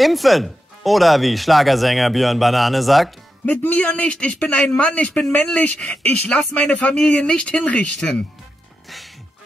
Impfen! Oder wie Schlagersänger Björn Banane sagt, mit mir nicht. Ich bin ein Mann, ich bin männlich. Ich lass meine Familie nicht hinrichten.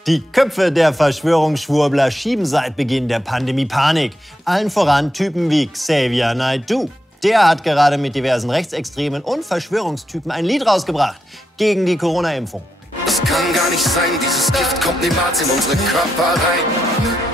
Die Köpfe der Verschwörungsschwurbler schieben seit Beginn der Pandemie Panik. Allen voran Typen wie Xavier Naidoo. Der hat gerade mit diversen Rechtsextremen und Verschwörungstypen ein Lied rausgebracht gegen die Corona-Impfung. Es kann gar nicht sein, dieses Gift kommt niemals in unsere Körper rein.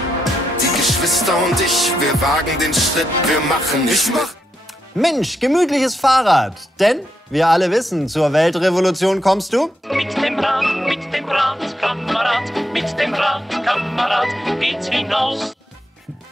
Die Geschwister und ich, wir wagen den Schritt, wir machen nicht. Mach Mensch, gemütliches Fahrrad. Denn wir alle wissen, zur Weltrevolution kommst du. Mit dem Rad, mit dem Rad, Kamerad, mit dem Rad, Kamerad, geht's hinaus.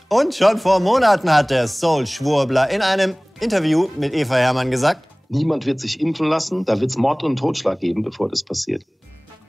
Und schon vor Monaten hat der Soul-Schwurbler in einem Interview mit Eva Hermann gesagt, Niemand wird sich impfen lassen, da wird es Mord und Totschlag geben, bevor das passiert.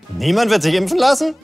Niemand wird sich impfen lassen?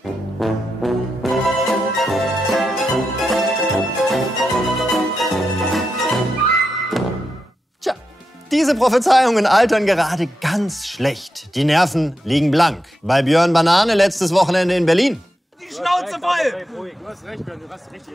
Diese Prophezeiungen altern gerade ganz schlecht. Die Nerven liegen blank. Bei Björn Banane letztes Wochenende in Berlin. Die Schnauze voll!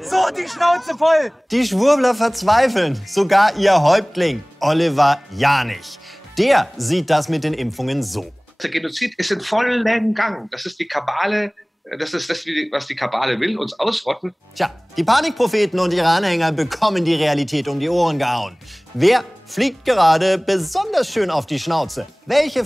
So, die Schnauze voll! Die Schwurbler verzweifeln. Sogar ihr Häuptling, Oliver Janich. Der sieht das mit den Impfungen so. Der Genozid ist in vollen Gang. Das ist die Kabale das ist das, was die Kabale will, uns ausrotten. Tja, die Panikpropheten und ihre Anhänger bekommen die Realität um die Ohren gehauen. Wer fliegt gerade besonders schön auf die Schnauze? Welche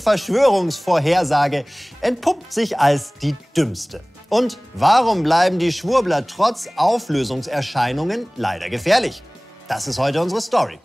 Verschwörungsvorhersage entpuppt sich als die dümmste? Und warum bleiben die Schwurbler trotz Auflösungserscheinungen leider gefährlich? Das ist heute unsere Story.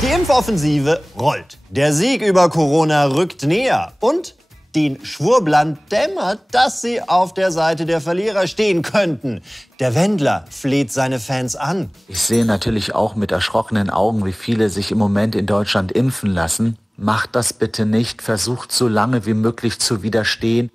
Die Impfoffensive rollt. Der Sieg über Corona rückt näher. Und den Schwurblern dämmert, dass sie auf der Seite der Verlierer stehen könnten. Der Wendler fleht seine Fans an. Ich sehe natürlich auch mit erschrockenen Augen, wie viele sich im Moment in Deutschland impfen lassen. Macht das bitte nicht, versucht so lange wie möglich zu widerstehen.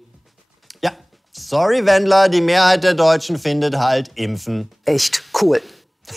Ja, sorry Wendler, die Mehrheit der Deutschen findet halt Impfen. Echt cool.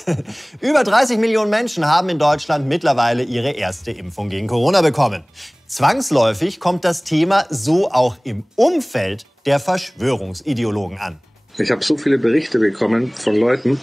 Über 30 Millionen Menschen haben in Deutschland mittlerweile ihre erste Impfung gegen Corona bekommen. Zwangsläufig kommt das Thema so auch im Umfeld der Verschwörungsideologen an. Ich habe so viele Berichte bekommen von Leuten,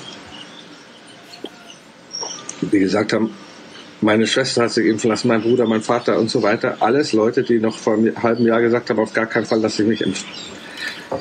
die gesagt haben, meine Schwester hat sich impfen lassen, mein Bruder, mein Vater und so weiter. Alles Leute, die noch vor einem halben Jahr gesagt haben, auf gar keinen Fall lasse ich mich impfen.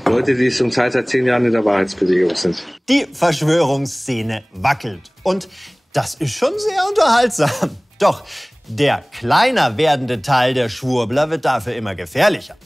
Leute, die zum Teil seit zehn Jahren in der Wahrheitsbewegung sind. Die Verschwörungsszene wackelt. Und das ist schon sehr unterhaltsam. Doch der kleiner werdende Teil der Schwurbler wird dafür immer gefährlicher.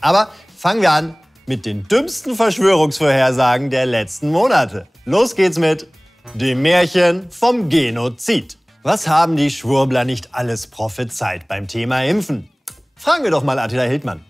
Aber fangen wir an mit den dümmsten Verschwörungsvorhersagen der letzten Monate. Los geht's mit dem Märchen vom Genozid. Was haben die Schwurbler nicht alles prophezeit beim Thema Impfen? Fragen wir doch mal Attila Hildmann.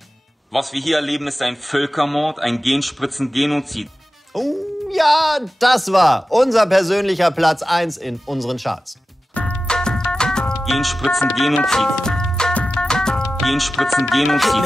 Was wir hier erleben, ist ein Völkermord, ein Genspritzen-Genozid. Oh ja, das war unser persönlicher Platz 1 in unseren Charts. Genspritzen-Genozid. Genspritzen-Genozid.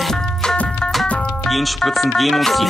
Genspritzen-Genozid.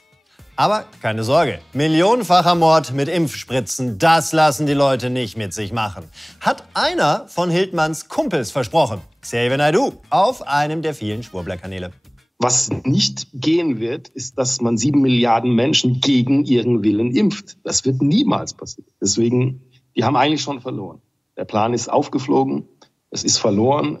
Aber keine Sorge, millionenfacher Mord mit Impfspritzen, das lassen die Leute nicht mit sich machen. Hat einer von Hildmanns Kumpels versprochen. Xavier Naidoo auf einem der vielen Schwurbler-Kanäle. Was nicht gehen wird, ist, dass man sieben Milliarden Menschen gegen ihren Willen impft. Das wird niemals passieren. Deswegen, die haben eigentlich schon verloren. Der Plan ist aufgeflogen, es ist verloren.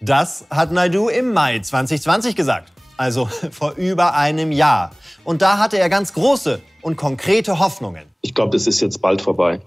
Das hat Naidu im Mai 2020 gesagt, also vor über einem Jahr. Und da hatte er ganz große und konkrete Hoffnungen. Ich glaube, das ist jetzt bald vorbei.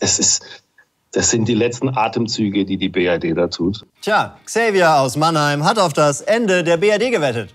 Es ist, das sind die letzten Atemzüge, die die BRD da tut. Tja, Xavier aus Mannheim hat auf das Ende der BRD gewettet.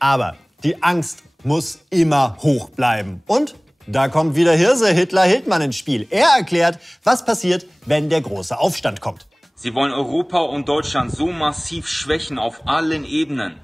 Aber die Angst muss immer hoch bleiben. Und da kommt wieder Hirse Hitler Hildmann ins Spiel. Er erklärt, was passiert, wenn der große Aufstand kommt. Sie wollen Europa und Deutschland so massiv schwächen auf allen Ebenen,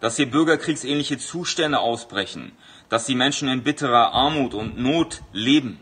dass hier bürgerkriegsähnliche Zustände ausbrechen, dass die Menschen in bitterer Armut und Not leben,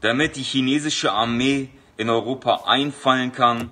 damit die chinesische Armee in Europa einfallen kann.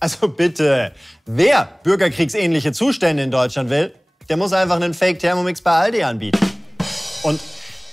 Also bitte, wer bürgerkriegsähnliche Zustände in Deutschland will, der muss einfach einen Fake Thermomix bei Aldi anbieten. Und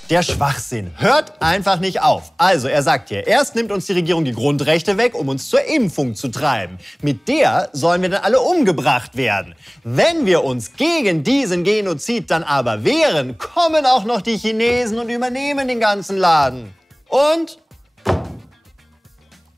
Der Schwachsinn hört einfach nicht auf. Also, er sagt hier, erst nimmt uns die Regierung die Grundrechte weg, um uns zur Impfung zu treiben. Mit der sollen wir dann alle umgebracht werden. Wenn wir uns gegen diesen Genozid dann aber wehren, kommen auch noch die Chinesen und übernehmen den ganzen Laden. Und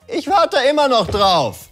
ich warte immer noch drauf.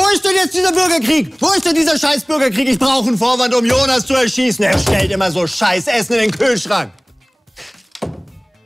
Wo ist denn jetzt dieser Bürgerkrieg? Wo ist denn dieser scheiß Bürgerkrieg? Ich brauche einen Vorwand, um Jonas zu erschießen. Er stellt immer so scheiß Essen in den Kühlschrank.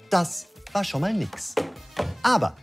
Das war schon mal nix. Aber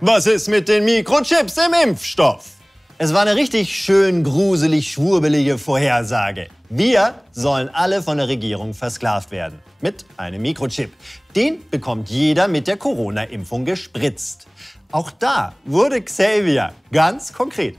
was ist mit den Mikrochips im Impfstoff? Es war eine richtig schön gruselig schwurbelige Vorhersage. Wir sollen alle von der Regierung versklavt werden. Mit einem Mikrochip. Den bekommt jeder mit der Corona-Impfung gespritzt. Auch da wurde Xavier ganz konkret.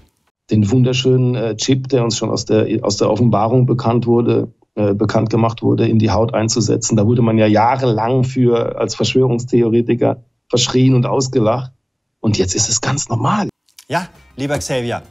Den wunderschönen äh, Chip, der uns schon aus der, aus der Offenbarung bekannt wurde, äh, bekannt gemacht wurde, in die Haut einzusetzen. Da wurde man ja jahrelang für als Verschwörungstheoretiker verschrien und ausgelacht. Und jetzt ist es ganz normal. Ja, lieber Xavier,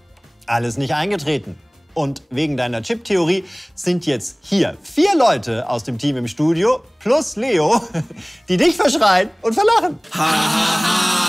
alles nicht eingetreten. Und wegen deiner Chip-Theorie sind jetzt hier vier Leute aus dem Team im Studio plus Leo, die dich verschreien und verlachen. Ha, ha,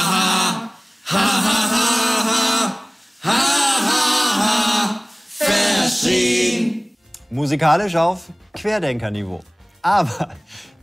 ha, ha, ha, ha, ha, ha, ha, ha, verschrien. Musikalisch auf Querdenkerniveau. Aber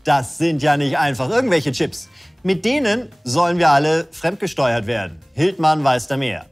das sind ja nicht einfach irgendwelche Chips. Mit denen sollen wir alle fremdgesteuert werden. Hildmann weiß da mehr.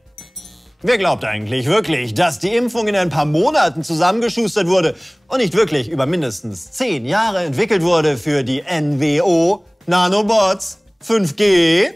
Wer glaubt eigentlich wirklich, dass die Impfung in ein paar Monaten zusammengeschustert wurde und nicht wirklich über mindestens zehn Jahre entwickelt wurde für die NWO, Nanobots, 5G?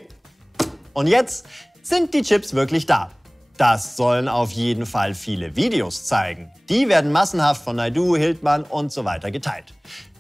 Und jetzt sind die Chips wirklich da. Das sollen auf jeden Fall viele Videos zeigen. Die werden massenhaft von Naidu, Hildmann und so weiter geteilt.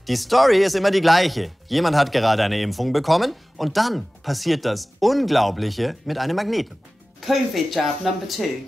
Die Story ist immer die gleiche. Jemand hat gerade eine Impfung bekommen und dann passiert das Unglaubliche mit einem Magneten. COVID jab number two.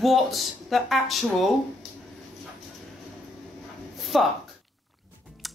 What the actual fuck?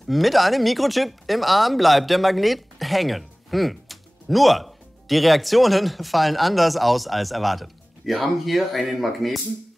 Mit einem Mikrochip im Arm bleibt der Magnet hängen. Hm. Nur, die Reaktionen fallen anders aus als erwartet. Wir haben hier einen Magneten,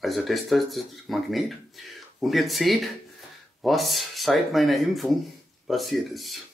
also das, das ist das Magnet. Und jetzt seht, was seit meiner Impfung passiert ist.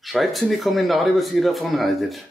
Schreibt in die Kommentare, was ihr davon haltet.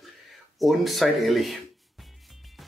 Und seid ehrlich.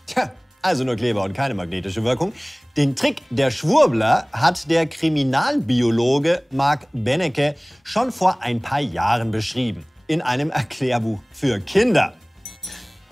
Tja, also nur Kleber und keine magnetische Wirkung. Den Trick der Schwurbler hat der Kriminalbiologe Mark Benecke schon vor ein paar Jahren beschrieben. In einem Erklärbuch für Kinder.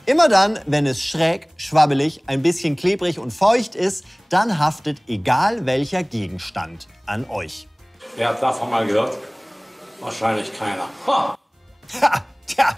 Immer dann, wenn es schräg, schwabbelig, ein bisschen klebrig und feucht ist, dann haftet egal welcher Gegenstand an euch. Wer hat davon mal gehört? Wahrscheinlich keiner. Ha! Ha, tja,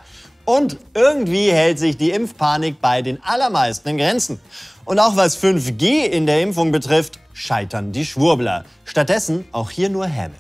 und irgendwie hält sich die Impfpanik bei den allermeisten in Grenzen. Und auch was 5G in der Impfung betrifft, scheitern die Schwurbler. Stattdessen auch hier nur Häme.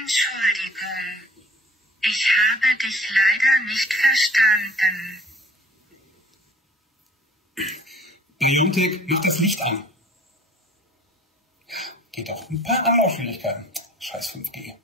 Entschuldigung, ich habe dich leider nicht verstanden. BioNTech, mach das Licht an. Geht doch ein paar andere Schwierigkeiten. Scheiß 5G.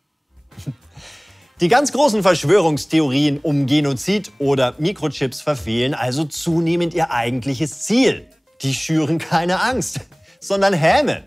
Die ganz großen Verschwörungstheorien um Genozid oder Mikrochips verfehlen also zunehmend ihr eigentliches Ziel. Die schüren keine Angst, sondern Häme.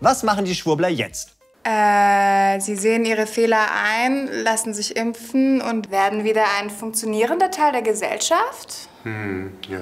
Was machen die Schwurbler jetzt? Äh, sie sehen ihre Fehler ein, lassen sich impfen und werden wieder ein funktionierender Teil der Gesellschaft? Hm, ja.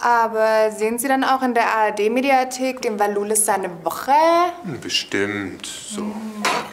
Aber sehen Sie dann auch in der ARD-Mediathek den Valulis seine Woche? Hm, Bestimmt. So,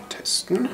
testen.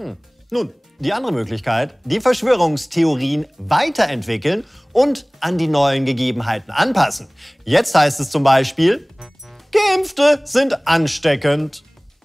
Hm. Nun, die andere Möglichkeit, die Verschwörungstheorien weiterentwickeln und an die neuen Gegebenheiten anpassen. Jetzt heißt es zum Beispiel, Geimpfte sind ansteckend.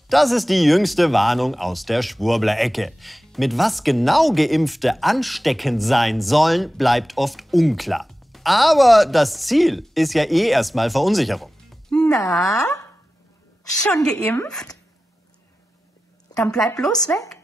Das ist die jüngste Warnung aus der Schwurbler-Ecke. Mit was genau Geimpfte ansteckend sein sollen, bleibt oft unklar. Aber das Ziel ist ja eh erstmal Verunsicherung. Na, schon geimpft? Dann bleib bloß weg.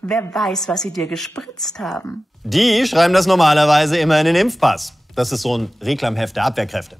Wer weiß, was sie dir gespritzt haben. Die schreiben das normalerweise immer in den Impfpass. Das ist so ein Reklamheft der Abwehrkräfte.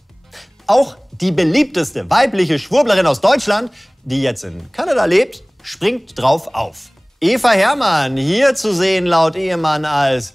Auch die beliebteste weibliche Schwurblerin aus Deutschland, die jetzt in Kanada lebt, springt drauf auf. Eva Herrmann, hier zu sehen laut Ehemann als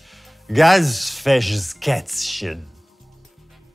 ganz fesches Kätzchen.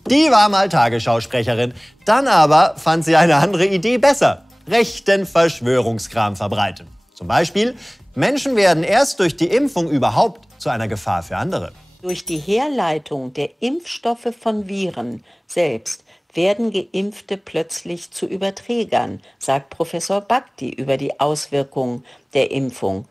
Die war mal Tagesschausprecherin. Dann aber fand sie eine andere Idee besser. Rechten Verschwörungskram verbreiten. Zum Beispiel, Menschen werden erst durch die Impfung überhaupt zu einer Gefahr für andere. Durch die Herleitung der Impfstoffe von Viren selbst werden Geimpfte plötzlich zu Überträgern, sagt Professor Bhakti über die Auswirkungen der Impfung.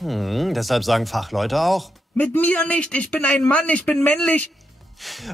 Hm, deshalb sagen Fachleute auch. Mit mir nicht. Ich bin ein Mann, ich bin männlich.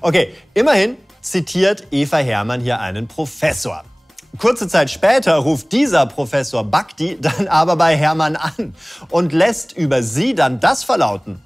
Okay, immerhin zitiert Eva Hermann hier einen Professor. Kurze Zeit später ruft dieser Professor Bhakti dann aber bei Hermann an und lässt über sie dann das verlauten.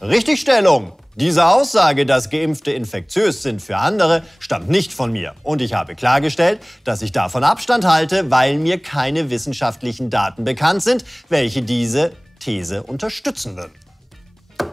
Richtigstellung! Diese Aussage, dass Geimpfte infektiös sind für andere, stammt nicht von mir. Und ich habe klargestellt, dass ich davon Abstand halte, weil mir keine wissenschaftlichen Daten bekannt sind, welche diese These unterstützen würden.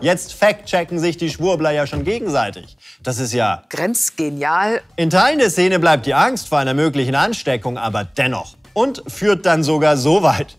Jetzt fact-checken sich die Schwurbler ja schon gegenseitig. Das ist ja grenzgenial. In Teilen der Szene bleibt die Angst vor einer möglichen Ansteckung aber dennoch. Und führt dann sogar so weit.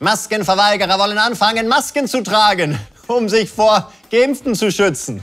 Maskenverweigerer wollen anfangen, Masken zu tragen, um sich vor Geimpften zu schützen.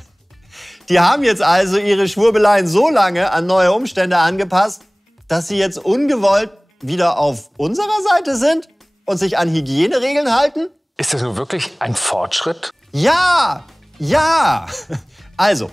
Die haben jetzt also ihre Schwurbeleien so lange an neue Umstände angepasst, dass sie jetzt ungewollt wieder auf unserer Seite sind und sich an Hygieneregeln halten? Ist das nun wirklich ein Fortschritt? Ja, ja. Also,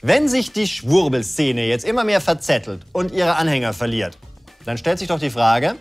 wenn sich die Schwurbelszene jetzt immer mehr verzettelt und ihre Anhänger verliert, dann stellt sich doch die Frage,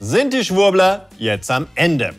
sind die Schwurbler jetzt am Ende?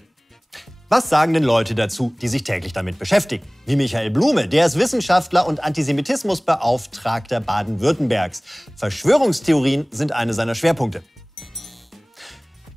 Was sagen denn Leute dazu, die sich täglich damit beschäftigen? Wie Michael Blume, der ist Wissenschaftler und Antisemitismusbeauftragter Baden-Württembergs. Verschwörungstheorien sind eine seiner Schwerpunkte.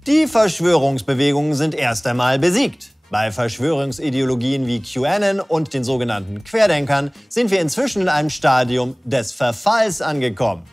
Die Verschwörungsbewegungen sind erst einmal besiegt. Bei Verschwörungsideologien wie QAnon und den sogenannten Querdenkern sind wir inzwischen in einem Stadium des Verfalls angekommen.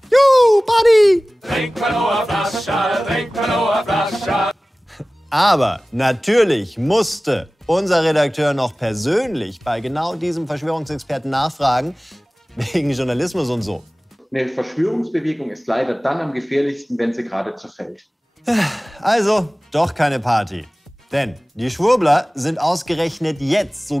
Juhu, Buddy! Trink mal nur Flasche, trink mal nur Flasche. Aber natürlich musste unser Redakteur noch persönlich bei genau diesem Verschwörungsexperten nachfragen, wegen Journalismus und so. Eine Verschwörungsbewegung ist leider dann am gefährlichsten, wenn sie gerade zerfällt. Also doch keine Party. Denn die Schwurbler sind ausgerechnet jetzt so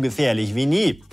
gefährlich wie nie.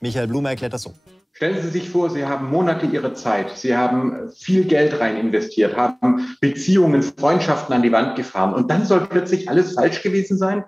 Michael Blume erklärt das so. Stellen Sie sich vor, Sie haben Monate Ihrer Zeit, Sie haben viel Geld rein investiert, haben Beziehungen, Freundschaften an die Wand gefahren und dann soll plötzlich alles falsch gewesen sein?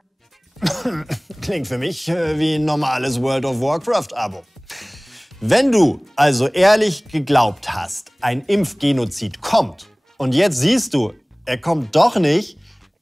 Klingt für mich äh, wie ein normales World of Warcraft-Abo. Wenn du also ehrlich geglaubt hast, ein Impfgenozid kommt und jetzt siehst du, er kommt doch nicht,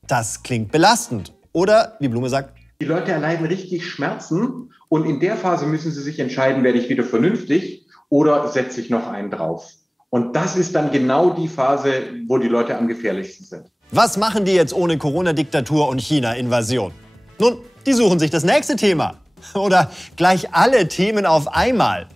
das klingt belastend. Oder, wie Blume sagt, Die Leute erleiden richtig Schmerzen und in der Phase müssen sie sich entscheiden, werde ich wieder vernünftig oder setze ich noch einen drauf. Und das ist dann genau die Phase, wo die Leute am gefährlichsten sind. was machen die jetzt ohne Corona-Diktatur und China-Invasion? Nun, die suchen sich das nächste Thema. Oder gleich alle Themen auf einmal.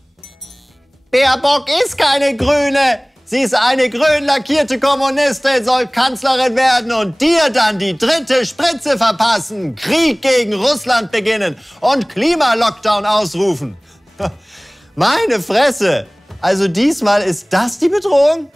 Baerbock ist keine Grüne. Sie ist eine grün lackierte Kommunistin, soll Kanzlerin werden und dir dann die dritte Spritze verpassen, Krieg gegen Russland beginnen und Klimalockdown ausrufen. Meine Fresse! Also diesmal ist das die Bedrohung?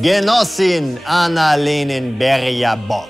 Genossin Anna-Lenin Berja-Bock.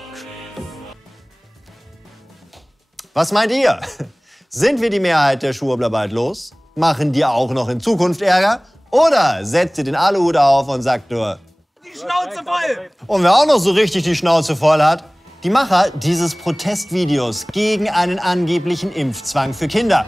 Was meint ihr? Sind wir die Mehrheit der Schwurbler bald los? Machen die auch noch in Zukunft Ärger? Oder setzt ihr den Aluhut auf und sagt nur, Die Schnauze voll! und wer auch noch so richtig die Schnauze voll hat? Die Macher dieses Protestvideos gegen einen angeblichen Impfzwang für Kinder.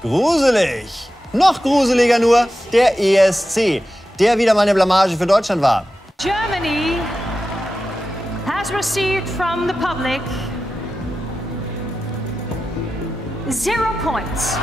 Gruselig. Noch gruseliger nur der ESC, der wieder mal eine Blamage für Deutschland war. Germany has received from the public zero points.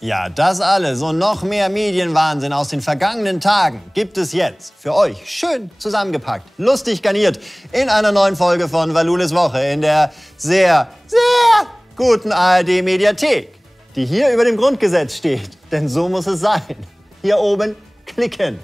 Ja, das alles und noch mehr Medienwahnsinn aus den vergangenen Tagen gibt es jetzt für euch schön zusammengepackt, lustig garniert in einer neuen Folge von Valulis Woche in der sehr, sehr guten ARD Mediathek, die hier über dem Grundgesetz steht. Denn so muss es sein. Hier oben klicken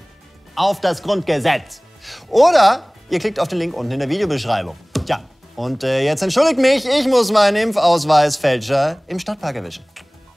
auf das Grundgesetz. Oder ihr klickt auf den Link unten in der Videobeschreibung. Tja, und äh, jetzt entschuldigt mich, ich muss meinen Impfausweisfälscher im Stadtpark erwischen.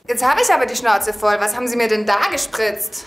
Jetzt habe ich aber die Schnauze voll. Was haben Sie mir denn da gespritzt?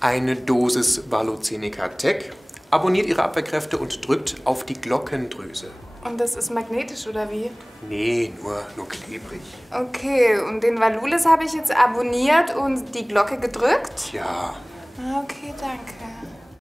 Eine Dosis Valocenica Tech. Abonniert Ihre Abwehrkräfte und drückt auf die Glockendrüse. Und das ist magnetisch, oder wie? Nee, nur, nur klebrig. Okay, und den Valulis habe ich jetzt abonniert und die Glocke gedrückt? Ja. Ah, Okay, danke.